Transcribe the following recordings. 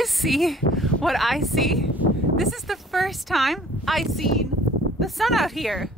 You see what I see? This is the first time I seen the sun out here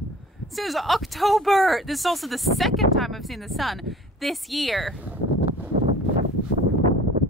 since October. This is also the second time I've seen the sun this year.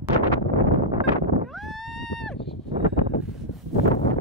Oh,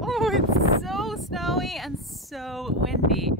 oh it's so snowy and so windy.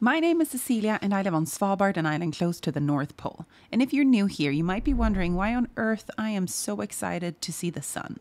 My name is Cecilia and I live on Svalbard, an island close to the North Pole. And if you're new here, you might be wondering why on earth I am so excited to see the sun.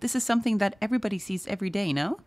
This is something that everybody sees every day, no?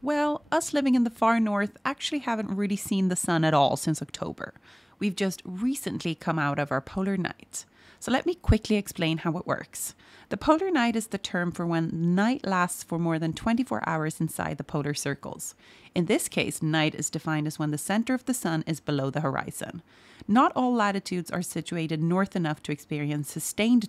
Well, us living in the far north actually haven't really seen the sun at all since October. We've just recently come out of our polar night. So let me quickly explain how it works. The polar night is the term for when night lasts for more than 24 hours inside the polar circles. In this case, night is defined as when the center of the sun is below the horizon. Not all latitudes are situated north enough to experience sustained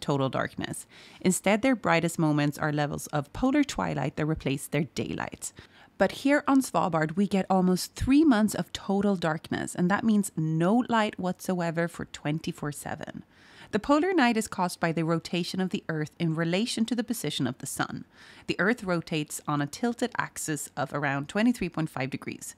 total darkness. Instead, their brightest moments are levels of polar twilight that replace their daylight. But here on Svalbard, we get almost three months of total darkness, and that means no light whatsoever for 24 7. The polar night is caused by the rotation of the Earth in relation to the position of the Sun. The Earth rotates on a tilted axis of around 23.5 degrees.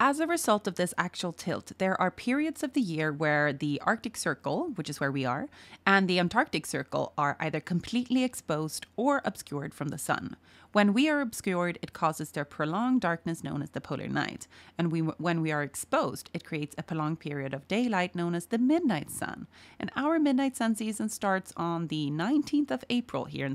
As a result of this actual tilt, there are periods of the year where the Arctic Circle, which is where we are, and the Antarctic Circle are either completely exposed or obscured from the sun. When we are obscured, it causes their prolonged darkness known as the polar night, and we, when we are exposed, it creates a prolonged period of daylight known as the midnight sun. And our midnight sun season starts on the 19th of April here in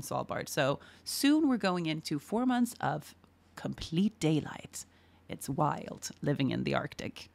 Svalbard, so soon we're going into four months of complete daylight. It's wild living in the Arctic.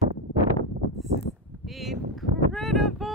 Incredible!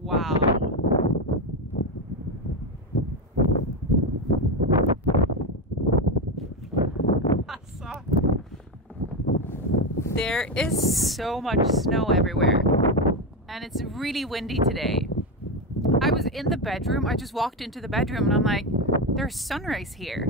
Wow. There is so much snow everywhere, and it's really windy today. Was in the bedroom. I just walked into the bedroom and I'm like, there's sunrise here.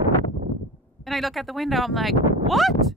And I look at the window, I'm like, what?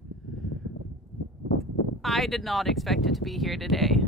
I did not expect it to be here today.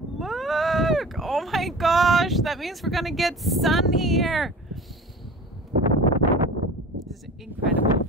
Look! Oh my gosh, that means we're gonna get sun here. This is incredible.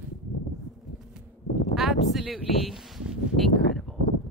Absolutely incredible.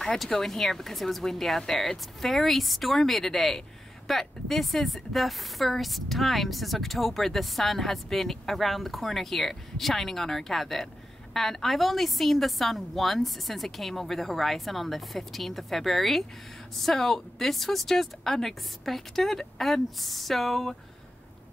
I had to go in here because it was windy out there. It's very stormy today. But this is the first time since October the sun has been around the corner here, shining on our cabin. And I've only seen the sun once since it came over the horizon on the 15th of February. So this was just unexpected and so,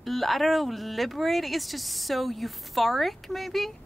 I don't know, liberating. It's just so euphoric, maybe?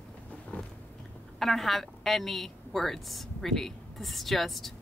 I don't have any words, really. This is just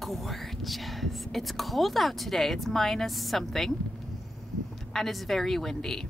gorgeous. It's cold out today. It's minus something and it's very windy.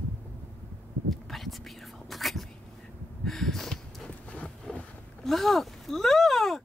But it's beautiful. Look at me. Look, look.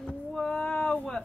Wow.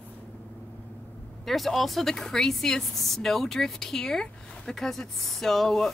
There's also the craziest snowdrift here because it's so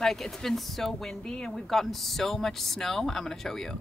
like it's been so windy and we've gotten so much snow. I'm gonna show you.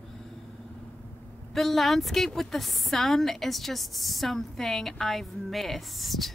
The landscape with the sun is just something I've missed.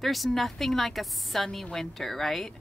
There's nothing like a sunny winter, right?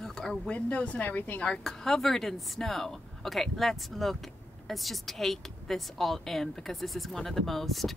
Look, our windows and everything are covered in snow. Okay, let's look. Let's just take this all in because this is one of the most,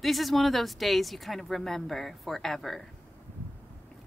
this is one of those days you kind of remember forever.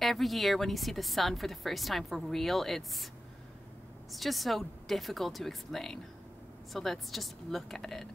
Every year when you see the sun for the first time for real, it's it's just so difficult to explain. So let's just look at it.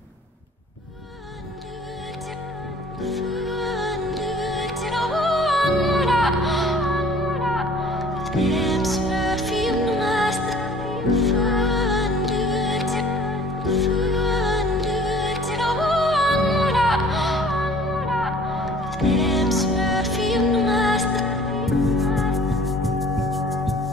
Yeah.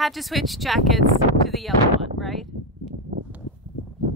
Had to switch jackets to the yellow one, right?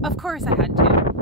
Of course I had to.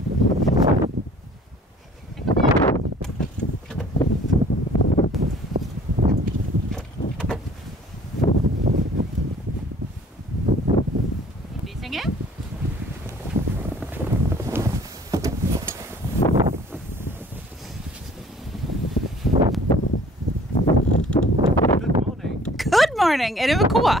Morning! Är det med K? Va?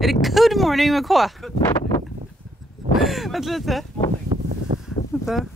Är det good morning med K? Good morning. Vänta lite. morning. Vänta.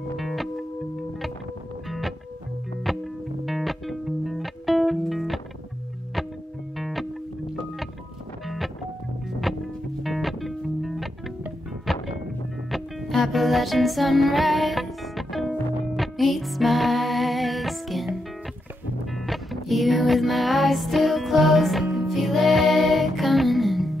Even with my eyes still closed, I can feel it coming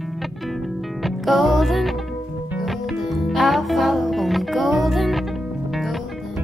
in. Golden, golden, I'll follow only golden, golden,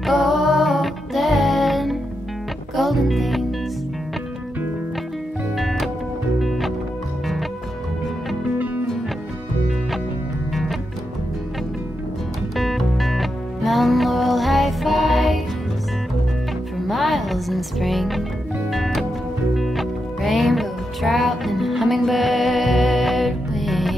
golden,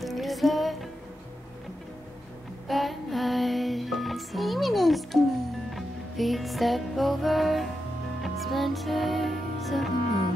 the river by myself. Feet step over splinters of the moon.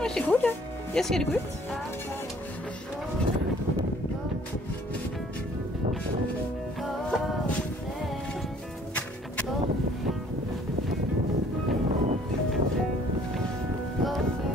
Varsågoda. Jag ser det gå ut.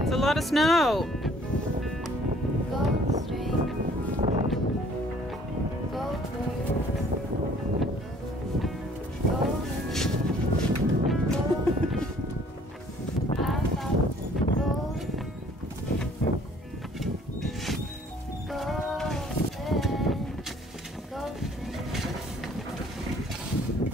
It's a lot of snow.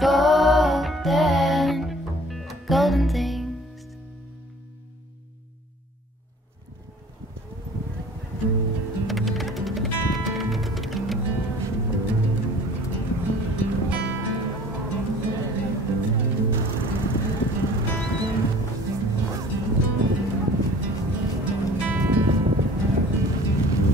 go there.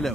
Hello.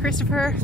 Christoffer,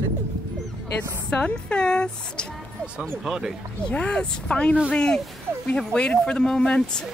it's Sunfest. Sun party. Yes, finally. We have waited for the moment.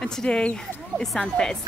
And today is Sunfest.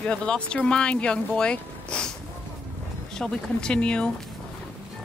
You have lost your mind, young boy. Shall we continue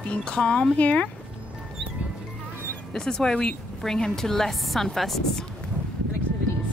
being calm here? This is why we bring him to less Sunfests and activities.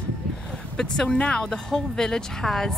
But so now the whole village has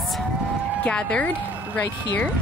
gathered right here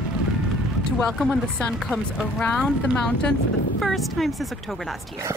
to welcome when the sun comes around the mountain for the first time since October last year.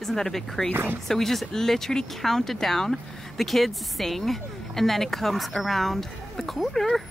Isn't that a bit crazy? So we just literally count it down. The kids sing, and then it comes around the corner.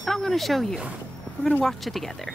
And I'm gonna show you. We're gonna watch it together.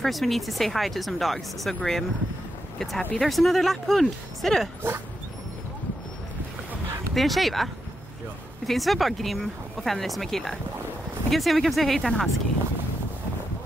First, we need to say hi to some dogs. So Grim gets happy. There's another lapphund. Ser du? Det är en tjej va? Ja. Det finns väl bara Grim och Fenris som är killar? Vi kan se om vi kan säga hej till en husky.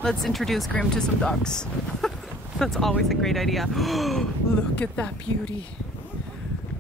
Let's introduce Grim to some dogs. That's always a great idea. Look at that beauty.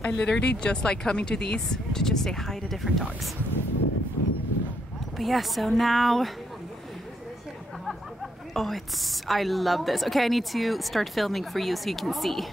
I literally just like coming to these to just say hi to different dogs. But yeah, so now. Oh, it's. I love this. Okay, I need to start filming for you so you can see.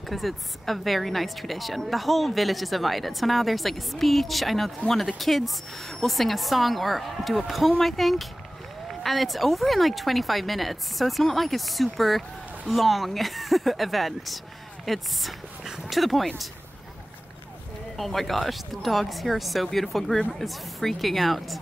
Because it's a very nice tradition. The whole village is invited. So now there's like a speech. I know one of the kids will sing a song or do a poem, I think and it's over in like 25 minutes so it's not like a super long event it's to the point oh my gosh the dogs here are so beautiful Groom is freaking out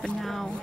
but now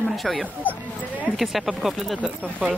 i'm gonna show you vi kan släppa på kopplet lite så får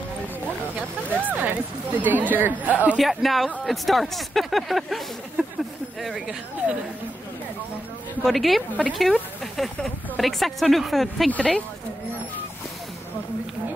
The danger. yeah now it starts There we go. går det grim var det kul var det exakt som du tänkte dig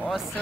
Åh, så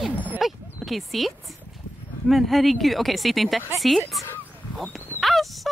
fin. Oj, okej sitt. Men herregud, okej sitt inte. Sitt. Alltså!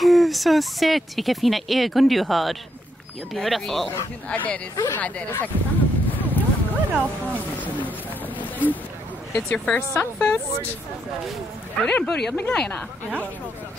Gud så söt. Vilka fina ögon du har. You're beautiful. Ja, det är det. Det är det. It's your first sunfest. Du har redan börjat med grejerna. Ja.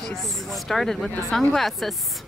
She started with the sunglasses.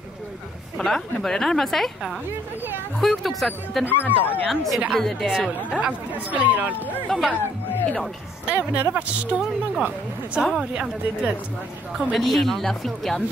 Kolla, nu börjar det närma sig. Sjukt också att den här dagen så blir det... Alltid, det spelar ingen roll. De bara, idag. Även när det har varit storm någon gång så har det alltid du vet, kommit Den lilla fickan.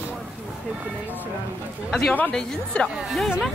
Alltså jag valde jeans idag. Ja, jag med.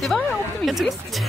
Det var optimistiskt.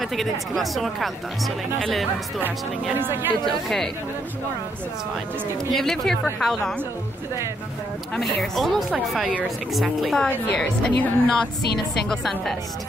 Jag tänker att det inte ska vara så kallt då, så länge. Eller stå här så länge. It's okay. It's fine. Just give You've lived here for how long? How many years? Almost like five years exactly. Five years, and you have not seen a single Sunfest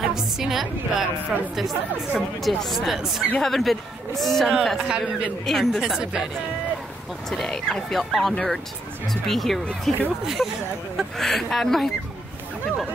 I've seen it, but from distance. from distance. You haven't been Sunfest. I haven't been in the participating. Sunfest. Today I feel honored to be here with you. and my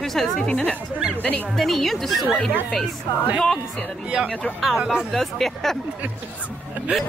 hur ser ser finnen ut? Den är, den är ju inte så in your face. Jag ser den inte, men jag tror alla andra ser den ut.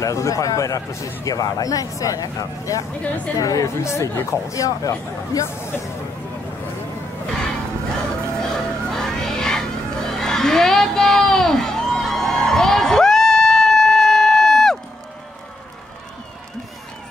Leder du kan bare rett og slett ikke være der. Nej, så är det. Ja. Det blir fullstendig kaos. Ja. Ja.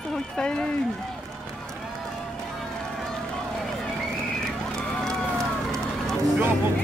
so exciting! Jag har fått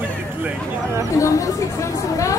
skitlänge. De är sittramsora,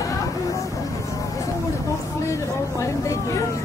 solvåfflor och varmdäggdjur.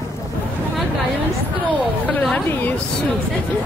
Det här är ju en strål. Det här är ju superfint.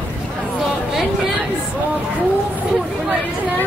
Så välj hem och god fortnöjelse.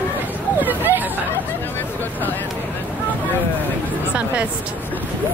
Sunfest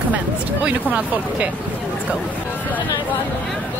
commenced. Oj, nu kommer allt folk. Okej, okay. let's go.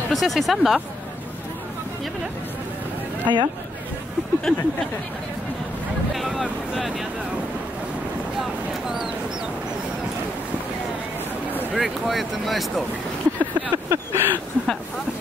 Då ses vi sen då. Gör vi det? Adjö. Very quiet and nice dog.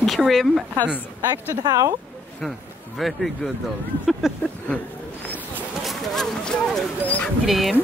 Grim has hmm. acted how? Hmm. Very good dog. Grim.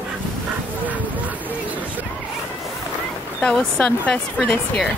That was Sunfest for this year.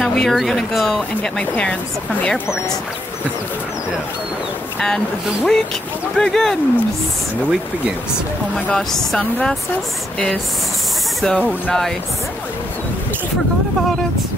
Now we are gonna go and get my parents from the airport. Yeah. And the week begins. And the week begins. Oh my gosh, sunglasses is so nice. I forgot about it.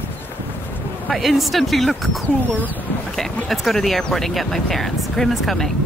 I instantly look cooler. Okay, let's go to the airport and get my parents. Grim is coming.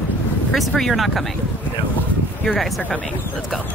Christoffer, you're not coming. No. Your guys are coming. Let's go.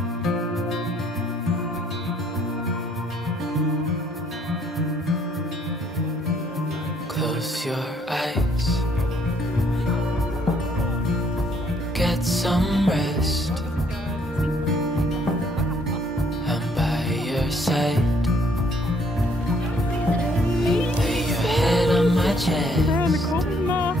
On my